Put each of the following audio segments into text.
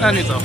And it's off.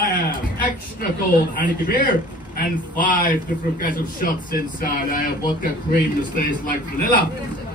I have extra cold Heineken beer and five different kinds of shots inside. I have vodka cream that tastes like vanilla,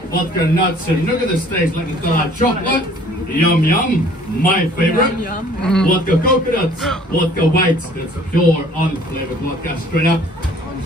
vodka nuts and nougat that tastes like Nutella chocolate. Yum yum, my favorite. yum, yum. Vodka coconuts, vodka whites, that's pure unflavored vodka straight up,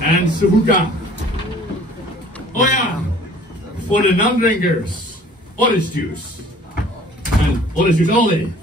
and Savuka. Oh yeah, for the non-drinkers, orange juice. And orange juice only.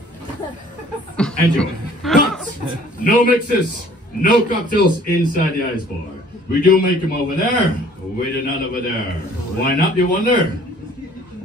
Enjoy. But no mixes, no cocktails inside the ice bar. We do make them over there. We do not over there. Why not, you wonder?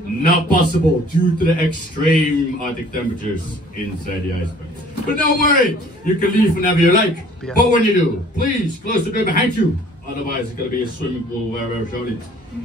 Not possible due to the extreme Arctic temperatures inside the ice bar. But don't worry, you can leave whenever you like. But when you do, please close the door behind you. Otherwise, it's gonna be a swimming pool wherever shortly.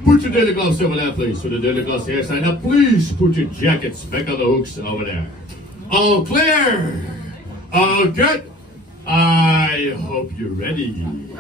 Put your daily gloves over there, please. So the daily gloves here side up. Please put your jackets back on the hooks over there. All clear. All good. I hope you're ready.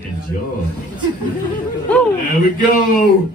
Enjoy. There we go.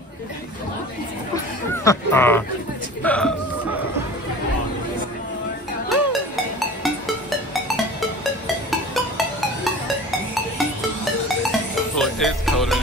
Oh, it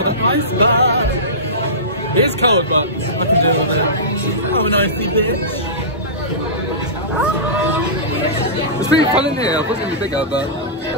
The ice bar. It's cold, but I can deal with it. Oh, an icy bitch. It's pretty fun in here. I thought it was gonna be bigger, but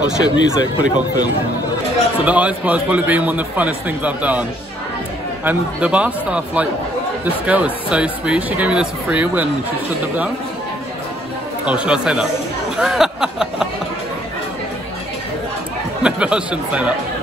oh shit, music, pretty can't film. So the ice bar has probably been one of the funnest things I've done. And the bar staff, like, this girl is so sweet. She gave me this for free when she shouldn't have done. Oh, should I say that? Maybe I shouldn't say that.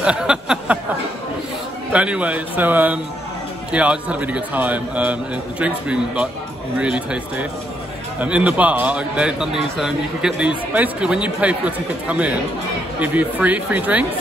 Anyway, so um, yeah, I just had a really good time. Um, the drinks have been like really tasty. Um, in the bar, they've done these. Um, you could get these. Basically, when you pay for your ticket to come in, give you free free drinks.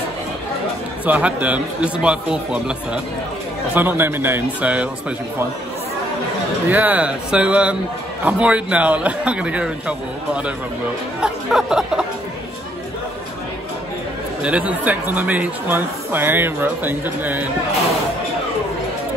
So I had them. This is my fourth one, bless her. So I'm not naming names, so I suppose you can find. Yeah, so um, I'm worried now. I'm gonna get her in trouble, but I don't know if I. Is Sex on the Beach, my favourite thing to do.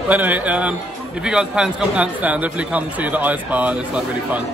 But anyway, um, if you guys plan to come to Amsterdam, definitely come to the ice bar. It's like really fun.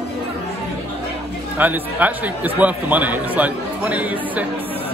And it's actually, it's worth the money. It's like 26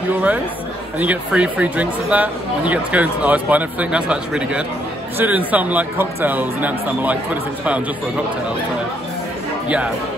euros and you get free free drinks of that and you get to go into the ice bar and everything. That's actually really good. Considering some like cocktails in Amsterdam are like 26 pounds just for a cocktail. So yeah.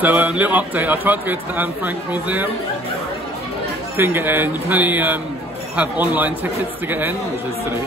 So a um, little update, I tried to go to the Anne Frank Museum. Couldn't get in. You can only um, have online tickets to get in, which is silly.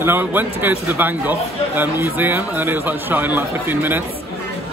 And I went to go to the Van Gogh um, Museum and it was like showing in like 15 minutes.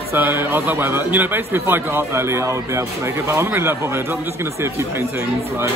So I was like, whatever. You know, basically if I got up early, I would be able to make it, but I'm not really that bothered. I'm just gonna see a few paintings, like,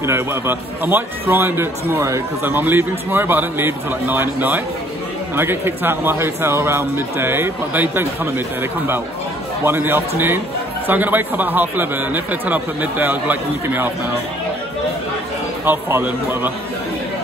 you know, whatever. I might try and do it tomorrow because um, I'm leaving tomorrow, but I don't leave until like nine at night. And I get kicked out of my hotel around midday, but they don't come at midday, they come about one in the afternoon. So I'm gonna wake up at half 11, and if they turn up at midday, I'll be like, can you give me half an hour? I'll follow them, whatever.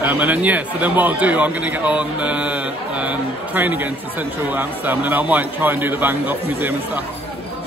Um, and then yeah, so then what I'll do, I'm gonna get on uh, um, train again to central Amsterdam, and then I might try and do the Van Gogh Museum and stuff.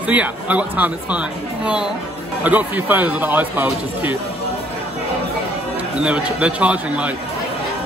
So yeah, I got time, it's fine. I got a few photos of the ice bar, which is cute. And they were ch- they're charging like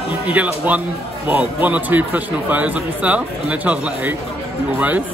you, you get like one, well, one or two personal photos of yourself, and they charge like eight euros.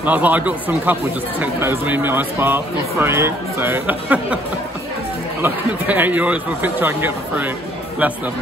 And I was like, I got some couple just to take photos of me in ice bar for free, so I'm not gonna pay eight euros for a picture I can get for free. Less than.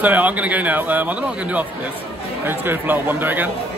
So yeah, I'm gonna go now. Um, I don't know what I'm gonna do after this. I need to go for a wander again.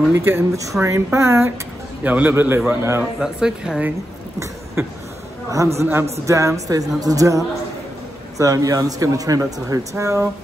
Currently getting the train back. Yeah, I'm a little bit late right now. That's okay. Ham's in Amsterdam, stays in Amsterdam. So yeah, I'm just getting the train back to the hotel.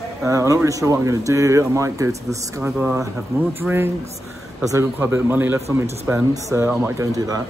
Uh, I'm not really sure what I'm gonna do. I might go to the Sky Bar and have more drinks. I've still got quite a bit of money left on me to spend, so I might go and do that.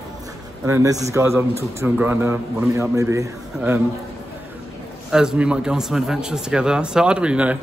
And then there's these guys I've been talking to on Grindr, want to meet up maybe. Um, as we might go on some adventures together. So I don't really know.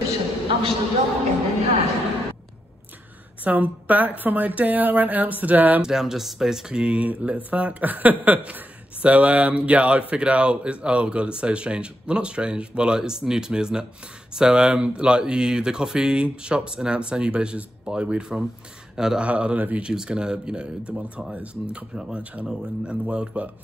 So I'm back from my day out around Amsterdam. Amsterdam just basically lit as fuck. so um, yeah, I figured out, oh God, it's so strange. Well, not strange, well, like, it's new to me, isn't it? So um, like you, the coffee shops in Amsterdam, you basically just buy weed from. I don't, I don't know if YouTube's gonna, you know, demonetize and copyright my channel and, and the world, but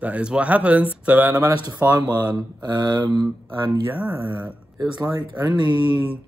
that is what happens. So and I managed to find one, um, and yeah, it was like only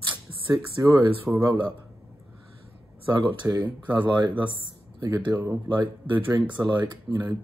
six euros for a roll up. So I got two because I was like, that's a good deal. Like the drinks are like, you know,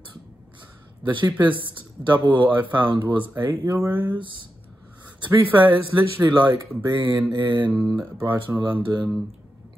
the cheapest double I found was eight euros. To be fair, it's literally like being in Brighton or London,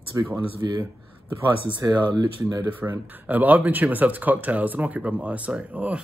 to be quite honest with you. The prices here are literally no different. Um, I've been treating myself to cocktails. I want to keep rubbing my eyes, sorry. Oh,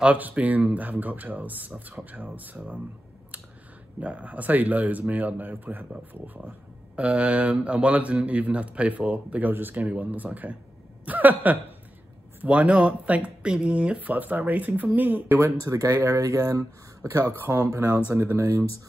I've just been having cocktails after cocktails. So, um, yeah, I say loads. I mean, I don't know, I've probably had about four or five. Um, and one I didn't even have to pay for. The girl just gave me one. I was like, okay. Why not? Thanks, baby. Five star rating from me. We went to the gate area again. Okay, I can't pronounce any of the names.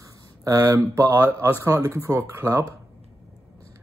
Um, but I, I was kind of looking for a club.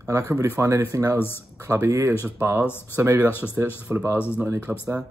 And I couldn't really find anything that was clubby. It was just bars. So maybe that's just it. It's just full of bars. There's not any clubs there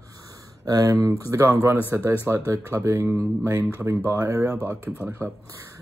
because um, the guy on Grindr said that it's like the clubbing, main clubbing bar area, but I couldn't find a club.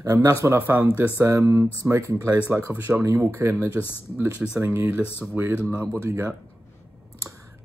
Um, that's when I found this um, smoking place, like coffee shop, and you walk in, they're just literally selling you lists of weed, and like, what do you get?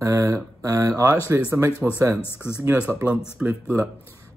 Uh, and I actually, it makes more sense, because, you know, it's like blunt split,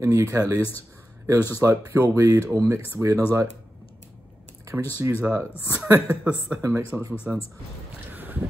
in the UK at least. It was just like pure weed or mixed weed, and I was like, can we just use that? it makes so much more sense.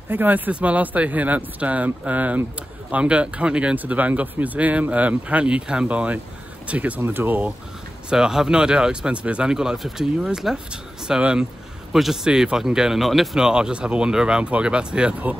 Hey guys, this is my last day here in Amsterdam. Um, I'm go currently going to the Van Gogh Museum. Um, apparently you can buy tickets on the door. So I have no idea how expensive it is. I only got like 50 euros left. So um, we'll just see if I can get in or not. And if not, I'll just have a wander around before I go back to the airport.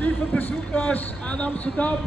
Lieve bezoekers Amsterdam,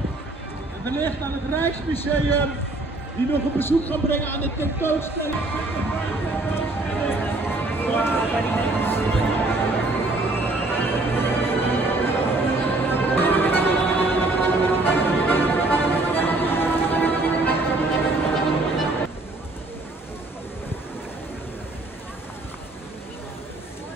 wellicht aan het Rijksmuseum, die nog een bezoek gaan brengen aan de tentoonstelling.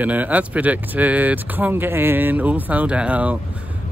You know, as predicted, can't get in, all sold out.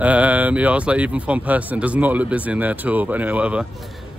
Um, yeah, I was like, even one person does not look busy in there at all, but anyway, whatever.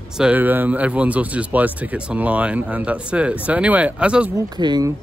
So um, everyone's also just buys tickets online and that's it. So anyway, as I was walking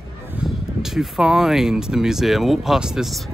to find the museum, I walked past this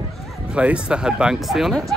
place that had Banksy on it.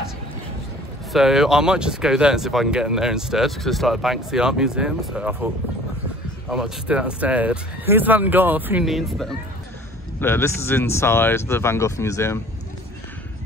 So I might just go there and see if I can get in there instead because it's like a Banksy art museum. So I thought I might just do that instead. Here's Van Gogh, who needs them? Look, this is inside the Van Gogh Museum.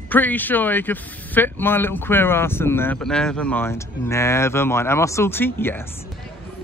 Pretty sure you could fit my little queer ass in there, but never mind. Never mind. Am I salty? Yes.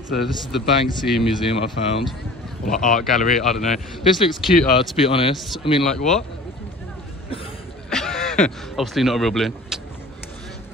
So this is the Banksy Museum I found. Or art gallery, I don't know. This looks cuter, to be honest. I mean, like, what? Obviously not a real balloon.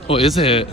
What is it?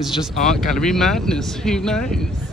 Is it just art gallery madness? Who knows?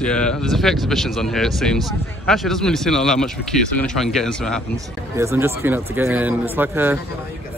Yeah, there's a few exhibitions on here, it seems. Actually, it doesn't really seem like that much of a queue, so I'm going to try and get in see what happens. Yes, I'm just queuing up to get in. It's like a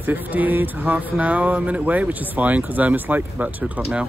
50 to half an hour, minute wait, which is fine, because um, it's like about 2 o'clock now.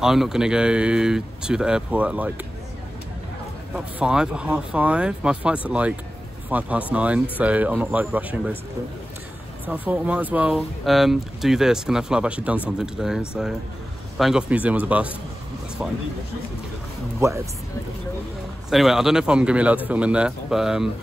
I'm not going to go to the airport at like about 5 or half 5. My flight's at like 5 past 9, so I'm not like rushing basically. So I thought I might as well um, do this, because I feel like I've actually done something today. So Van Gogh Museum was a bust. That's fine waves. Anyway, I don't know if I'm gonna be allowed to film in there, but um,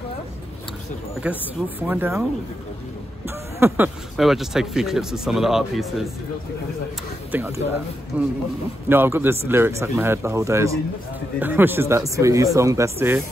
I guess we'll find out. Maybe I'll just take a few clips of some of the art pieces. I think I'll do that. Mm. No, I've got this lyric stuck in my head the whole days, which is that Saweetie song, Bestie.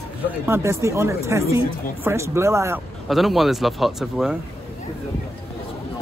My bestie on it, Tessie, fresh blowout. I don't know why there's love hearts everywhere. I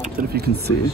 don't know if you can see.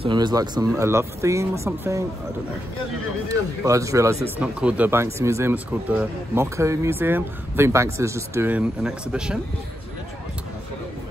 So there is like some a love theme or something. I don't know. But I just realised it's not called the Banksy Museum. It's called the Moco Museum. I think Banksy is just doing an exhibition.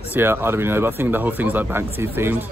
So yeah, I don't really know, but I think the whole thing's like Banksy themed.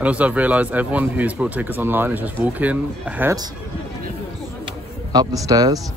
And also I've realised everyone who's brought tickets online is just walking ahead up the stairs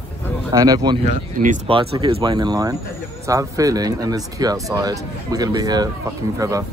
and everyone who needs to buy a ticket is waiting in line. So I have a feeling, and there's a queue outside, we're gonna be here fucking forever.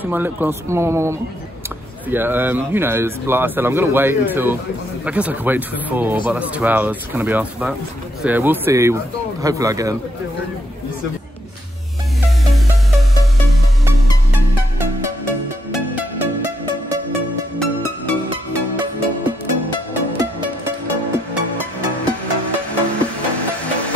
See my lip gloss? So yeah, um, who knows? Like I said, I'm gonna wait until, I guess I could wait until four, but that's two hours, can I be for that? So yeah, we'll see. Hopefully I get in.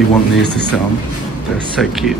I literally want these to sit on. They're so cute.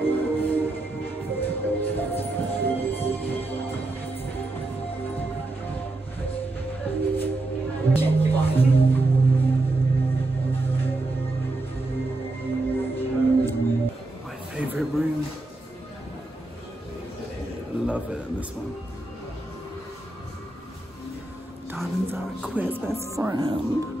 Diamonds are a best friend.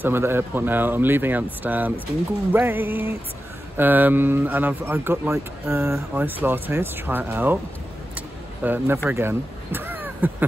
So I'm at the airport now. I'm leaving Amsterdam. It's been great. Um, and I've, I've got like uh, iced latte to try it out. Uh, never again.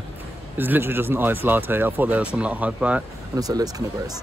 it's literally just an iced latte. I thought there was some like hype by it and also it looks kind of gross.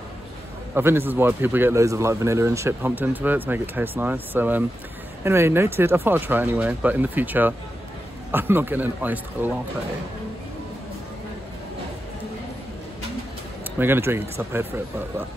I think this is why people get loads of like vanilla and shit pumped into it to make it taste nice. So um, anyway, noted. I thought I'd try it anyway, but in the future, I'm not getting an iced latte. We're going to drink it because I paid for it, but, but.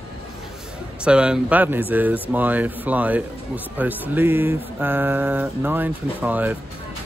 So um, bad news is my flight was supposed to leave at 9.25,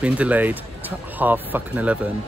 been delayed to half fucking 11.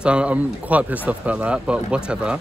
So I'm quite pissed off about that, but whatever.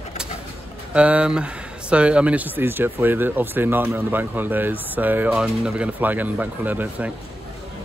Um, so, I mean, it's just EasyJet for you. They're obviously a nightmare on the bank holidays, so I'm never going to fly again on the bank holiday, I don't think.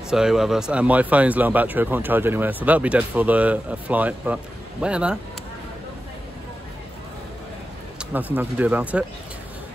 So, whatever. And my phone's low on battery, I can't charge anywhere, so that'll be dead for the uh, flight, but whatever nothing I can do about it.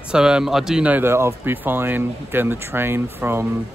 So um, I do know that I'll be fine getting the train from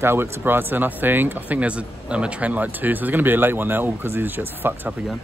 Gatwick to Brighton, I think. I think there's a, um, a train like two, so there's gonna be a late one now, all because these just fucked up again.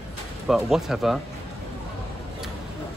But whatever.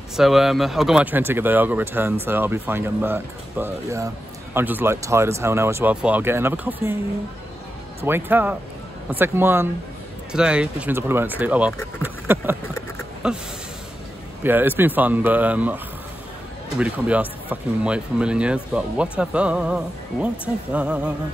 So um, I've got my train ticket though, I've got return, so I'll be fine getting back. But yeah, I'm just like tired as hell now, so I thought I'll get another coffee to wake up. My second one today, which means I probably won't sleep. Oh well. yeah, it's been fun, but um, I really can't be asked to fucking wait for a million years, but whatever, whatever.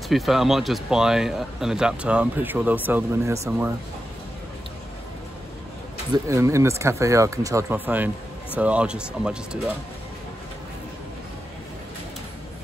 To be fair, I might just buy an adapter. I'm pretty sure they'll sell them in here somewhere. In, in this cafe here, I can charge my phone, so I'll just, I might just do that.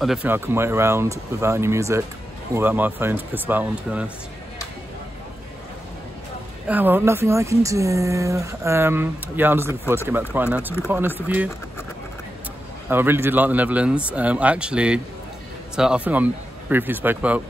I don't think I can wait around without any music or without my phone to piss about on, to be honest. Oh well, nothing I can do. Um, yeah, I'm just looking forward to getting back to crying now, to be quite honest with you. I really did like the Netherlands. Um, I actually, so I think I briefly spoke about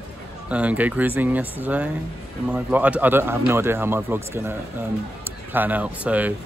um, gay cruising yesterday in my vlog. I, I, don't I have no idea how my vlog's gonna um, plan out, so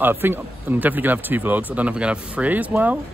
I think I'm definitely gonna have two vlogs. I don't know if I'm gonna have three as well.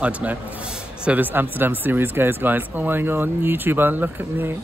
I don't know. So this Amsterdam series, guys, guys, oh my god, YouTuber, look at me.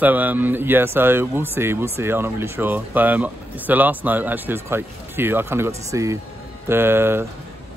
So um, yeah, so we'll see, we'll see. I'm not really sure. But um, so last night actually was quite cute. I kind of got to see the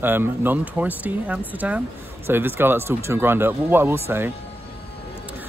um, non-touristy Amsterdam. So this guy that's talking to on Grindr. Well, what I will say,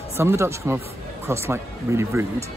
some of the Dutch come across like really rude,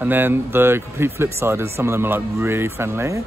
and then the complete flip side is some of them are like really friendly,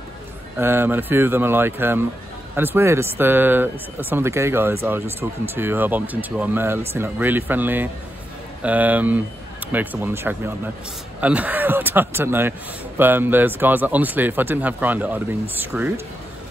um, and a few of them are like. Um, and it's weird, it's the it's some of the gay guys I was just talking to who I bumped into on Mail seem like really friendly. Um, maybe the one that shagged me, I don't know. And I don't know. But um, there's guys that honestly, if I didn't have Grindr, I'd have been screwed.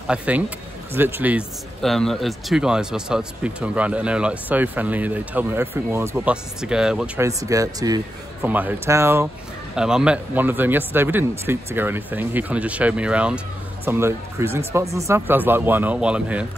I think. Because literally, um, there's two guys who I started to speak to on Grindr, and they were like so friendly. They told me everything was, what buses to get, what trains to get to from my hotel. Um, I met one of them yesterday. We didn't sleep together or anything. He kind of just showed me around some of the cruising spots and stuff. I was like, why not, while I'm here.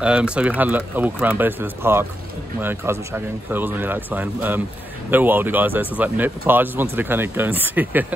Um, so we had a walk around basically this park where guys were shagging, so it wasn't really that exciting. Um, they were older guys there, so I was like, nope, but I just wanted to kind of go and see it.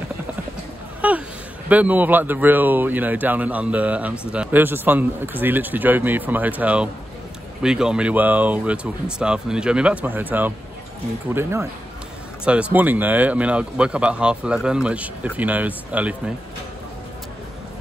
bit more of like the real, you know, down and under Amsterdam. But it was just fun because he literally drove me from a hotel. We got on really well, we were talking stuff, and then he drove me back to my hotel and we called it a night. So this morning though, I mean, I woke up about half 11, which if you know is early for me.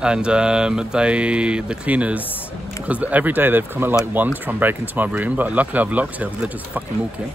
And um, they, the cleaners, because every day they've come at like one to try and break into my room, but luckily I've locked it, they're just fucking walking.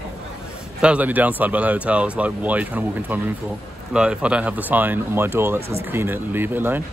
That was the only downside about the hotel. It's like, why are you trying to walk into my room for? Like, if I don't have the sign on my door that says clean it, leave it alone.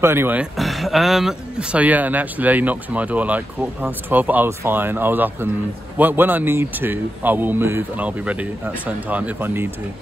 But anyway, um, so yeah, and actually they knocked on my door like quarter past 12, but I was fine. I was up and when I need to, I will move and I'll be ready at a certain time if I need to.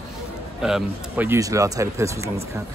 Um, but usually I'll take the piss for as long as I can.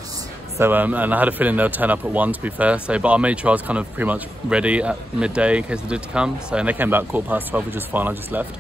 So, um, and I had a feeling they'll turn up at one to be fair. So, but I made sure I was kind of pretty much ready at midday in case they did come. So, and they came back quarter past 12, which is fine. I just left.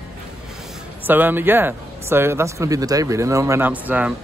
So um, yeah, so that's going to be the day really. And then around Amsterdam,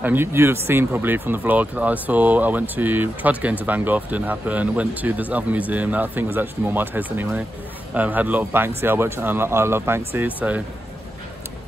um, you, would have seen probably from the vlog that I saw, I went to, tried to get into Van Gogh, didn't happen. Went to this other museum that I think was actually more my taste anyway. Um, had a lot of Banksy, I worked and I love Banksy, so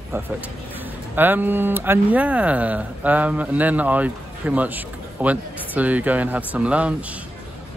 perfect. Um, and yeah, um, and then I pretty much I went to go and have some lunch.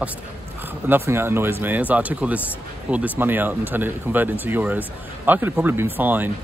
Thing that annoys me is I took all this all this money out and turned it converted into euros. I could have probably been fine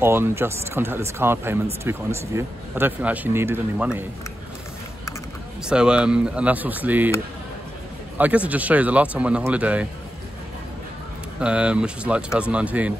on just contactless card payments, to be quite honest with you. I don't think I actually needed any money. So, um, and that's obviously, I guess it just shows the last time I went on holiday, um, which was like 2019,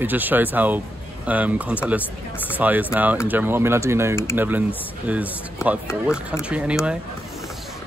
it just shows how um, contactless society is now in general. I mean, I do know Netherlands is quite a forward country anyway.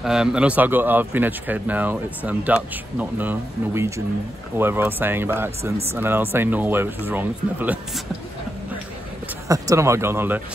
Um, and also I've got, I've been educated now, it's um, Dutch, not no, Norwegian, or whatever I was saying about accents. And then I was saying Norway, which was wrong, it's Netherlands. I don't know why I go on holiday.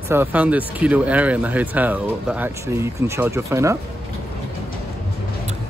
So I found this cute little area in the hotel that actually you can charge your phone up.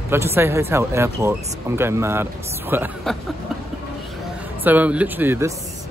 Did I just say hotel? Airports. I'm going mad, I swear. so um, literally this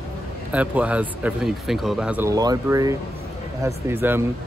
airport has everything you can think of. It has a library, it has these um,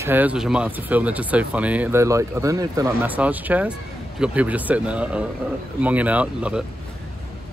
chairs, which I might have to film. They're just so funny. They're like, I don't know if they're like massage chairs. You've got people just sitting there, uh, uh, monging out. Love it.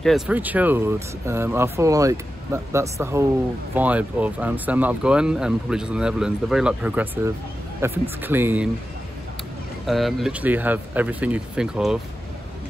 Yeah, it's very chilled. Um, I feel like that, that's the whole vibe of Amsterdam that I've gotten, and probably just in the Netherlands. They're very like progressive. Everything's clean. Um, literally have everything you can think of.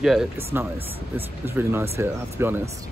Yeah, it's nice. It's, it's really nice here, I have to be honest.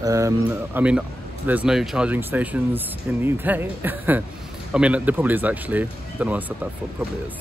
Um, I mean, there's no charging stations in the UK. I mean, there probably is actually. Don't know why I said that for, probably is.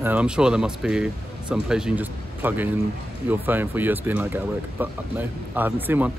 Um, I'm sure there must be some place you can just plug in your phone for USB and like at work, but uh, no, I haven't seen one.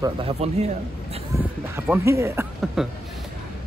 But they have one here. they have one here.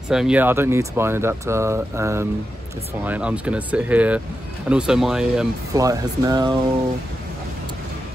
so um, yeah, I don't need to buy an adapter. Um, it's fine. I'm just gonna sit here. And also my um, flight has now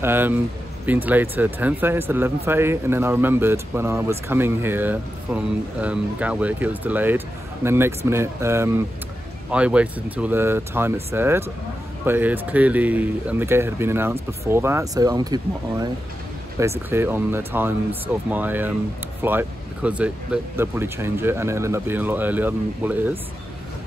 um, been delayed to 10.30 instead of 11.30 and then I remembered when I was coming here from um, Gatwick it was delayed and then next minute um, I waited until the time it said but it clearly and the gate had been announced before that so I'm keeping my eye basically on the times of my um, flight because it, they, will probably change it and it'll end up being a lot earlier than what it is.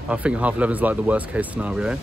I think half 11 is like the worst case scenario.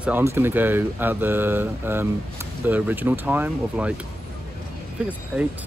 So I'm just gonna go at the um, the original time of like, I think it's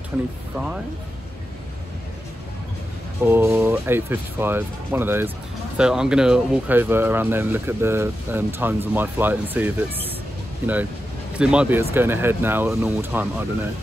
8.25 or 8.55, one of those. So I'm gonna walk over around there and look at the um, times of my flight and see if it's, you know, because it might be it's going ahead now at a normal time, I don't know.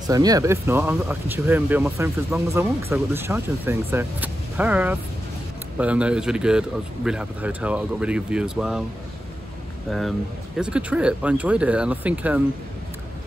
So um, yeah, but if not, I'm, i can chill here and be on my phone for as long as I want because I've got this charging thing, so perf. But um, no, it was really good. I was really happy with the hotel. I got a really good view as well. Um, it was a good trip. I enjoyed it. And I think um,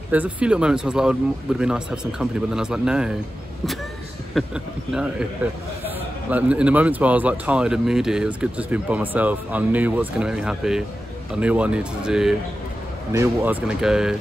there's a few little moments where I was like, oh, would have been nice to have some company, but then I was like, no. no. Like in the moments where I was like tired and moody, it was good just being by myself. I knew what was going to make me happy. I knew what I needed to do. I knew what I was going to go.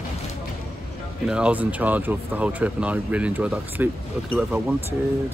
You know, I was in charge of the whole trip and I really enjoyed that. I could sleep, I could do whatever I wanted.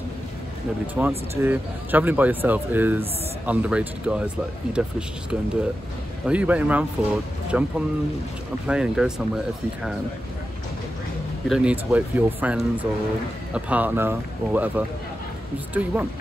Nobody to answer to. Traveling by yourself is underrated, guys. Like, you definitely should just go and do it. What are you waiting around for? Jump on a plane and go somewhere if you can. You don't need to wait for your friends or a partner or whatever. You just do what you want.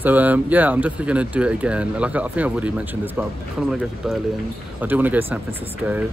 So um, yeah, I'm definitely gonna do it again. Like I think I've already mentioned this, but I kind of want to go to Berlin. I do want to go to San Francisco,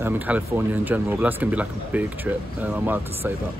um, and California in general, but that's gonna be like a big trip. Um, I might have to save up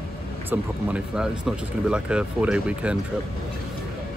some proper money for that. It's not just gonna be like a four-day weekend trip.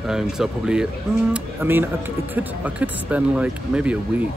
Um, so I'll probably, mm, I mean, I, could I could spend like maybe a week.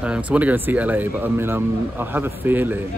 Um, so I want to go and see LA, but I mean, um, I have a feeling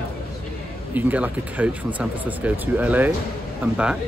you can get like a coach from San Francisco to LA and back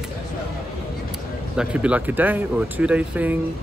that could be like a day or a two day thing.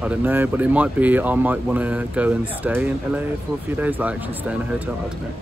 I don't know, but it might be I might want to go and stay in LA for a few days, like actually stay in a hotel, I don't know.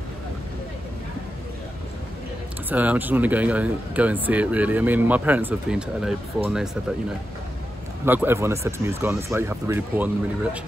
So I am just want to go and go, go and see it really. I mean, my parents have been to LA before and they said that, you know, like what everyone has said to me is gone, it's like you have the really poor and the really rich.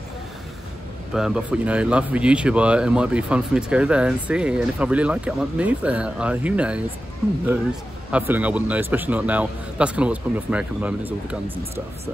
But, um, but I thought, you know, life of a YouTuber, it might be fun for me to go there and see. And if I really like it, I might move there. Uh, who knows? Who knows? I have a feeling I wouldn't know, especially not now. That's kind of what's putting me off America at the moment is all the guns and stuff. So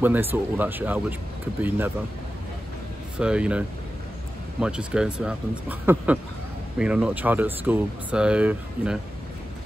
when they sort all that shit out, which could be never. So, you know, might just go and see what happens. I mean, I'm not a child at school, so, you know,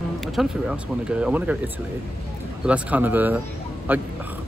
I'm trying to figure out else I want to go. I want to go to Italy, but that's kind of a, I,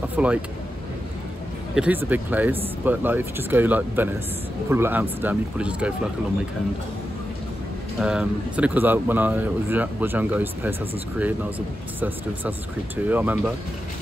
I feel like Italy's a big place, but like if you just go like Venice, probably like Amsterdam, you could probably just go for like a long weekend. Um, it's only because I, when I was, younger, I used to play Assassin's Creed and I was obsessed with Assassin's Creed 2, I remember.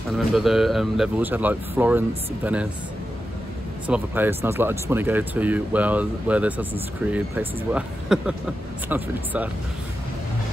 And I remember the um, levels had like Florence, Venice, some other place, and I was like, I just want to go to where, where the Assassin's Creed places were. Sounds really sad.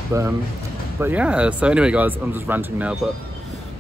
But, um, but yeah, so anyway guys, I'm just ranting now, but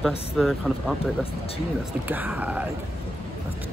that's the kind of update, that's the tea, that's the gag.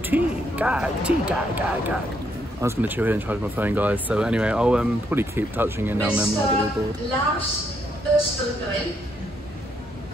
That's the tea, gag, tea, gag, gag, gag. I was going to chill here and charge my phone, guys. So anyway, I'll um, probably keep touching it now and then when I get really bored. Lars Östergren,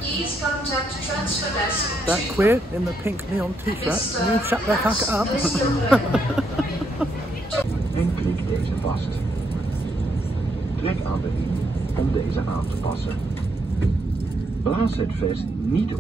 please contact transfer desk. That queer in the pink neon t-shirt, can you shut the fuck up. en klik deze vast. Klik aan de riem om deze aan te passen. Blaas het vest niet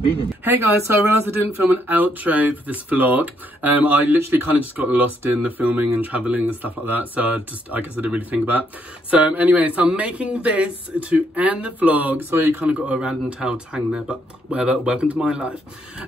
binnen Hey guys, so I realised I didn't film an outro for this vlog. Um, I literally kind of just got lost in the filming and travelling and stuff like that, so I just, I guess I didn't really think about. So um, anyway, so I'm making this to end the vlog. Sorry you kind of got a random tail to hang there, but whatever, welcome to my life.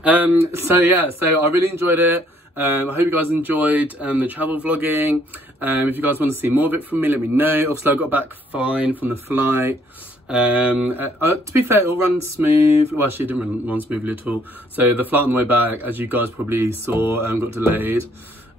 Um, so yeah, so I really enjoyed it. Um, I hope you guys enjoyed um, the travel vlogging. Um, if you guys want to see more of it from me, let me know. Obviously, I got back fine from the flight. Um, uh, uh, to be fair, it all runs smooth. Well, actually, it didn't run, run smoothly at all. So the flight on the way back, as you guys probably saw, um, got delayed.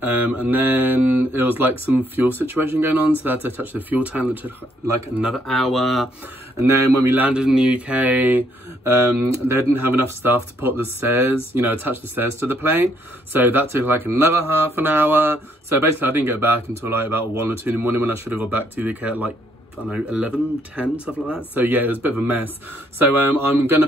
Um, and then it was like some fuel situation going on, so they had to touch the fuel tank that took like another hour. And then when we landed in the UK, um, they didn't have enough staff to put the stairs, you know, attach the stairs to the plane. So that took like another half an hour. So basically I didn't get back until like about one or two in the morning when I should have got back to the UK at like I don't know, 11, 10, stuff like that. So yeah, it was a bit of a mess. So um, I'm going to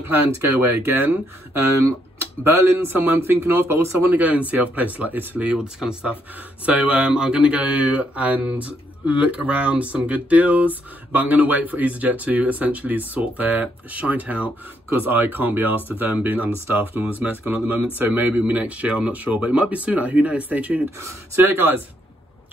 plan to go away again. Um, Berlin somewhere I'm thinking of, but also I want to go and see other places like Italy, all this kind of stuff. So um, I'm going to go and look around some good deals, but I'm going to wait for EasyJet to essentially sort their shite out because I can't be asked of them being understaffed and all this mess going on at the moment. So maybe it'll be next year, I'm not sure, but it might be sooner, who knows, stay tuned. So yeah guys,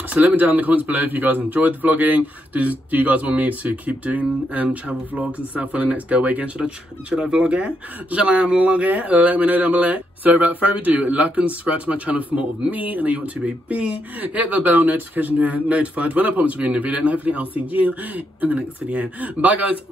so let me down in the comments below if you guys enjoyed the vlogging. Do, do you guys want me to keep doing um, travel vlogs and stuff for the next go again? Should I should I vlog it? Should I vlog it? Let me know down below. So without further ado, like and subscribe to my channel for more of me and you want to be me. Hit the bell notification to be notified when I in a video and hopefully I'll see you in the next video. Bye guys.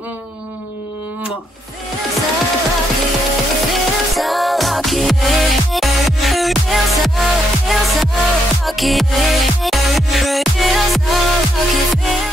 Feels so lucky,